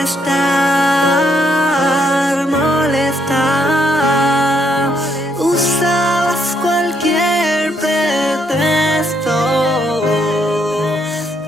molestar, molestar. Usabas cualquier pretexto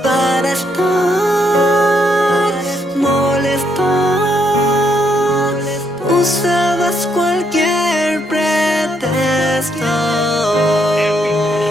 para estar, molestar. Usabas cualquier pretexto.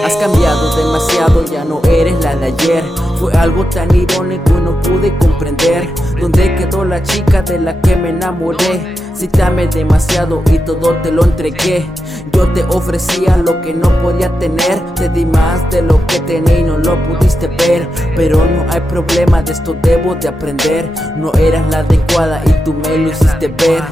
Has cambiado demasiado, ya no eres la de ayer. Fue algo tan irónico y no pude comprender dónde quedó la chica de la que me enamoré. Cítame demasiado y todo te lo entregué. Yo te ofrecía lo que no podía tener. Te di más de lo que tenía y no lo pudiste ver. Pero no hay problema, de esto debo de aprender. No eras la adecuada y tú me lo hiciste ver.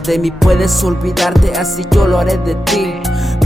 De mí puedes olvidarte, así yo lo haré de ti.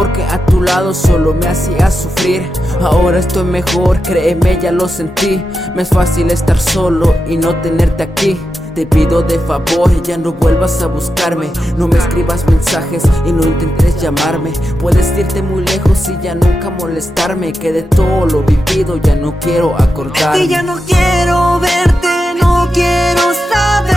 Porque a tu lado solo me hacía sufrir. Ahora estoy mejor, créeme, ya lo sentí. Me es fácil estar solo y no tenerte aquí. Te pido de favor, ya no vuelvas a buscarme. No me escribas mensajes y no intentes llamarme. Puedes irte muy lejos y ya nunca molestarme. Que de todo lo vivido ya no quiero acordarme. Ya no quiero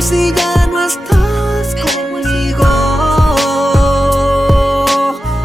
Si ya no estás conmigo.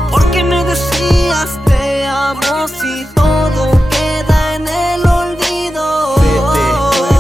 Porque me decías te amo si todo queda en el olvido. Vete,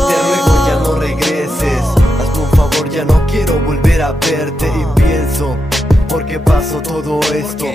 te ruego ya no regreses. Hazme un favor, ya no quiero volver a verte. Y pienso, ¿por qué pasó todo esto?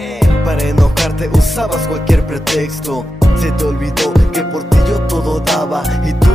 Para enojarte usabas cualquier pretexto. Se te olvidó que por ti yo todo daba. Y tú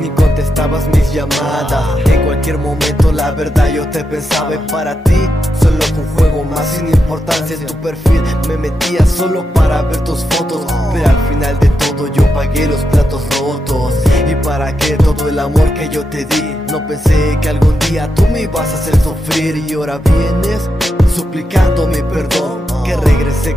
ni contestabas mis llamadas. En cualquier momento, la verdad, yo te pensaba. Para ti, solo un juego más sin importancia. En tu perfil me metía solo para ver tus fotos. Pero al final de todo, yo pagué los platos rotos. Y para qué todo el amor que yo te di. No pensé que algún día tú me ibas a hacer sufrir. Y ahora vienes suplicando mi perdón. Que regrese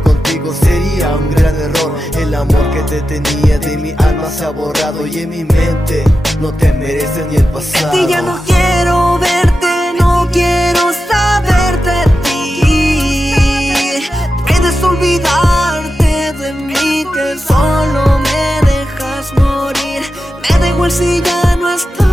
contigo sería un gran error. El amor que te tenía de mi alma se ha borrado y en mi mente no te mereces ni el pasado. Y ya no quiero verte, no quiero saber de ti. Puedes olvidarte de mí, que solo me dejas morir. Me da igual si ya no estás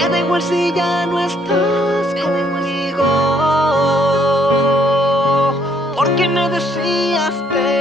Me da igual si ya no estás conmigo. Porque me decías te